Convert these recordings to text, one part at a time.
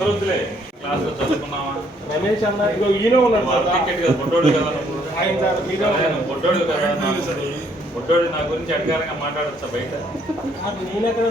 అందరూ వద్దులే క్లాస్లో చదువుకున్నావా రమేష్ అన్న ఇగో ఈయన ఉన్నాడు. టికెట్ కదా బొడ్డోడు కదా బొడ్డోడు కదా బొడ్డోడు నా గురించి అధికారంగా మాట్లాడచ్చా బయట నాకు నేనెక్కడ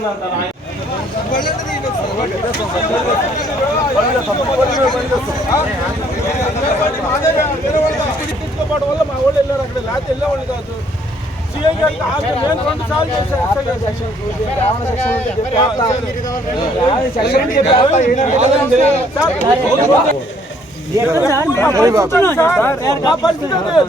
వల్ల మా వాళ్ళు వెళ్ళారు అక్కడ లేకపోతే వెళ్ళేవాళ్ళు కాదు సీఎం గారికి ఆమె నేను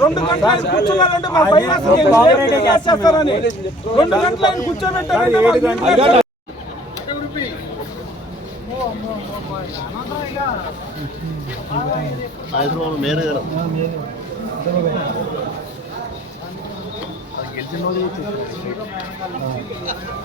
రెండు గంటలు కూర్చున్నారంటే మా భయం చేస్తారని. రెండు గంటలు కూర్చోబెట్టారంటే మాకు ఏం హైదరాబాద్ మేయర్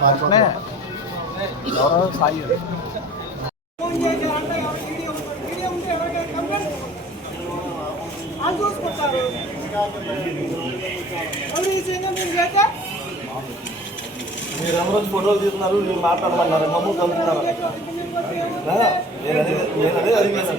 గారు ఎవరో సాయి మీరు అందరూ ఫోటోలు తీస్తున్నారు? మీరు మాట్లాడమన్నారు? మమ్మల్ని కలుపుతున్నారు? నేను అదే నేను అదే అడిగాను.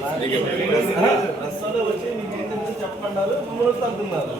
వచ్చి మీకు మమ్మల్ని తగ్గుతున్నారు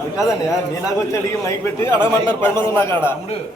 అది కాదండి మీలాగా వచ్చి అడిగి మైక్ పెట్టి అడగమన్నారు పది మంది ఉన్నాక ఆడ.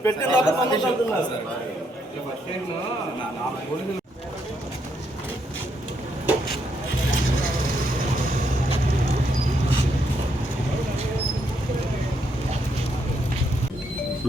పెట్టిన తర్వాత మమ్మల్ని తగ్గుతున్నారు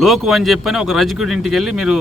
లోకు అని చెప్పని ఒక రజకుడి ఇంటికి వెళ్ళి మీరు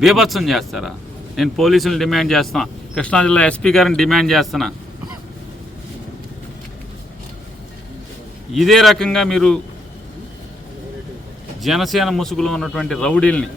బీభత్సం చేస్తారా? నేను పోలీసులు డిమాండ్ చేస్తున్నా కృష్ణా జిల్లా ఎస్పీ గారిని డిమాండ్ చేస్తున్నా. ఇదే రకంగా మీరు జనసేన ముసుగులో ఉన్నటువంటి రౌడీల్ని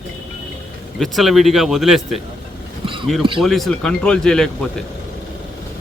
విచ్చలవిడిగా వదిలేస్తే మీరు పోలీసులు కంట్రోల్ చేయలేకపోతే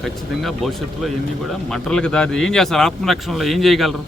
ఖచ్చితంగా భవిష్యత్తులో ఇవన్నీ కూడా మంటలకు దారి ఏం చేస్తారు? ఆత్మరక్షణలో ఏం చేయగలరు?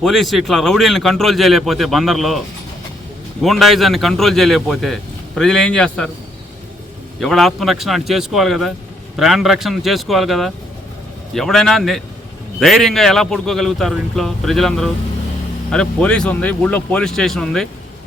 పోలీసు ఇట్లా రౌడీలను కంట్రోల్ చేయలేకపోతే బందర్లో గూండాయిజాన్ని కంట్రోల్ చేయలేకపోతే ప్రజలు ఏం చేస్తారు? ఎవడ ఆత్మరక్షణ అంటే చేసుకోవాలి కదా? ప్రాణ రక్షణ చేసుకోవాలి కదా? ఎవడైనా నే- ధైర్యంగా ఎలా పడుకోగలుగుతారు ఇంట్లో ప్రజలందరూ? అరే పోలీసు ఉంది ఊళ్ళో పోలీస్ స్టేషన్ ఉంది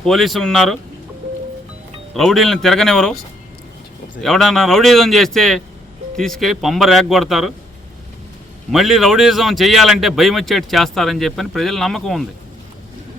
పోలీసులు ఉన్నారు. రౌడీలను తిరగనివ్వరు. ఎవడన్నా రౌడీజం చేస్తే తీసుకెళ్ళి పంబ రేక్ కొడతారు మళ్ళీ రౌడీజం చేయాలంటే భయం వచ్చేటి చేస్తారని చెప్పని ప్రజల నమ్మకం ఉంది.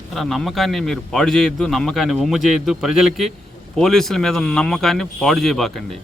మరి ఆ నమ్మకాన్ని మీరు పాడు చేయొద్దు నమ్మకాన్ని ఒమ్ము చేయొద్దు. ప్రజలకి పోలీసుల మీద ఉన్న నమ్మకాన్ని పాడు చేయబాకండి.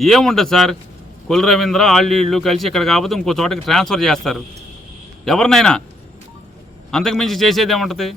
ఏముంటుంది సార్? కుల రవీంద్ర వాళ్ళు వీళ్ళు కలిసి ఇక్కడ కాకపోతే ఇంకో చోటకి ట్రాన్స్ఫర్ చేస్తారు. ఎవరినైనా. అంతకుమించి చేసేది ఏముంటుంది?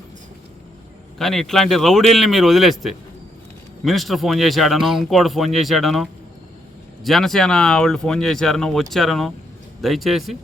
కానీ ఇట్లాంటి రౌడీల్ని మీరు వదిలేస్తే మినిస్టర్ ఫోన్ చేశాడనో ఇంకోటి ఫోన్ చేశాడనో జనసేన వాళ్ళు ఫోన్ చేశారనో వచ్చారనో దయచేసి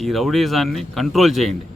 ఈ రౌడీజాన్ని కంట్రోల్ చేయండి.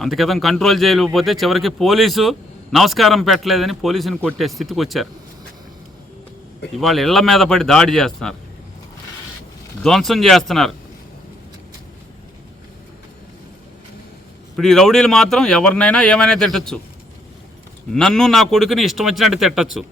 అంతకితం కంట్రోల్ చేయలేకపోతే చివరికి పోలీసు నమస్కారం పెట్టలేదని పోలీసుని కొట్టే స్థితికి వచ్చారు. ఇవాళ ఇళ్ళ మీద పడి దాడి చేస్తున్నారు. ధ్వంసం చేస్తున్నారు. ఇప్పుడు ఈ రౌడీలు మాత్రం ఎవరినైనా ఏమైనా తిట్టచ్చు. నన్ను నా కొడుకుని ఇష్టం వచ్చినట్టు తిట్టచ్చు.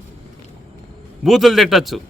బూతులు తిట్టచ్చు.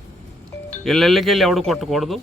వీళ్ళ ఇళ్ళకెళ్ళి ఎవడు కొట్టకూడదు?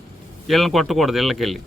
వీళ్ళని కొట్టకూడదు ఇళ్ళకెళ్ళి.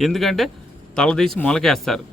ఎందుకంటే తలదీసి మొలకేస్తారు.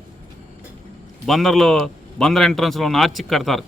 బందర్లో బందర్ ఎంట్రన్స్లో ఉన్న ఆర్చిక్ కడతారు.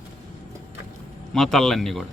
మా తలలన్నీ కూడా.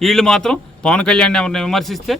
వీళ్ళు మాత్రం పవన్ కళ్యాణ్ ఎవరిని విమర్శిస్తే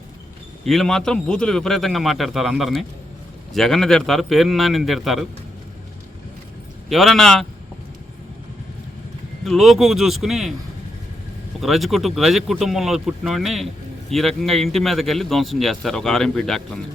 వీళ్ళు మాత్రం బూతులు విపరీతంగా మాట్లాడతారు అందరినీ. జగన్ని తిడతారు పేరు నాని తిడతారు. ఎవరైనా లోకుకు చూసుకుని ఒక రజ కుటు రజ కుటుంబంలో పుట్టినవాడిని ఈ రకంగా ఇంటి మీదకి వెళ్ళి ధ్వంసం చేస్తారు ఒక ఆర్ఎంపీ డాక్టర్ని.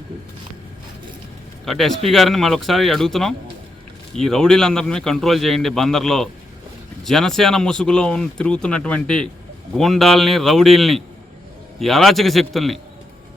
కాబట్టి ఎస్పీ గారిని మరొకసారి అడుగుతున్నాం. ఈ రౌడీలందరినీ కంట్రోల్ చేయండి. బందర్లో జనసేన ముసుగులో తిరుగుతున్నటువంటి గూండాల్ని రౌడీల్ని ఈ అరాచక శక్తుల్ని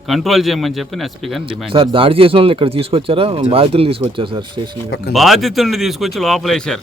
కంట్రోల్ చేయమని చెప్పి ఎస్పీ గారిని డిమాండ్ సార్ దాడి చేసిన వాళ్ళని ఇక్కడ తీసుకొచ్చారా? బాధితులు తీసుకొచ్చారు సార్ స్టేషన్ బాధితుడిని తీసుకొచ్చి లోపలేశారు.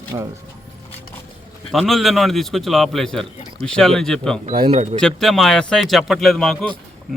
తన్నులు తిన్నవాడిని తీసుకొచ్చి లోపలేశారు. విషయాలని చెప్పాం. చెప్తే మా ఎస్ఐ చెప్పట్లేదు మాకు.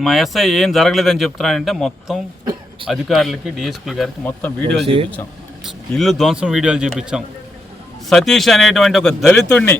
మా ఎస్ఐ ఏం జరగలేదని చెప్తున్నానంటే మొత్తం అధికారులకి డిఎస్పీ గారికి మొత్తం వీడియోలు చూపించాం. ఇల్లు ధ్వంసం వీడియోలు చూపించాం. సతీష్ అనేటువంటి ఒక దళితుడిని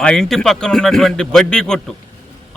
ఆ ఇంటి పక్కన ఉన్నటువంటి బడ్డీ కొట్టు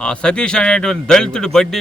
ఆ సతీష్ అనేటువంటి దళితుడి బడ్డీ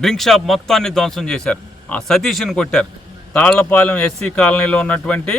డ్రింక్ షాప్ మొత్తాన్ని ధ్వంసం చేశారు. ఆ సతీష్ని కొట్టారు. తాళ్ళపాలెం ఎస్సీ కాలనీలో ఉన్నటువంటి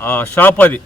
ఆ షాప్ అది.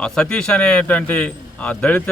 ఆ సతీష్ అనేటువంటి ఆ దళిత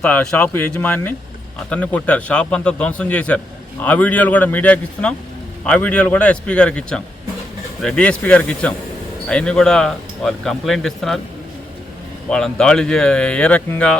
షాప్ షాపు యజమాని అతన్ని కొట్టారు. షాప్ అంతా ధ్వంసం చేశారు. ఆ వీడియోలు కూడా మీడియాకి ఇస్తున్నాం. ఆ వీడియోలు కూడా ఎస్పీ గారికి ఇచ్చాం. డిఎస్పీ గారికి ఇచ్చాం. అవన్నీ కూడా వాళ్ళు కంప్లైంట్ ఇస్తున్నారు. వాళ్ళని దాడి చే ఏ రకంగా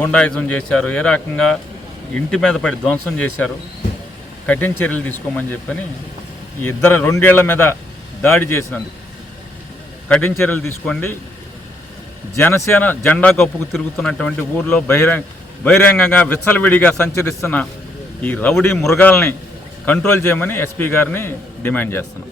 గుండాయిజం చేశారు ఏ రకంగా ఇంటి మీద పడి ధ్వంసం చేశారు కఠిన చర్యలు తీసుకోమని చెప్పని ఈ ఇద్దరు రెండేళ్ళ మీద దాడి చేసినందుకు. కఠిన చర్యలు తీసుకోండి. జనసేన జెండా కప్పుకు తిరుగుతున్నటువంటి ఊర్లో బహిరంగ బహిరంగంగా విచ్చలవిడిగా సంచరిస్తున్న ఈ రౌడీ మృగాల్ని కంట్రోల్ చేయమని ఎస్పీ గారిని డిమాండ్ చేస్తున్నాం.